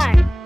fun.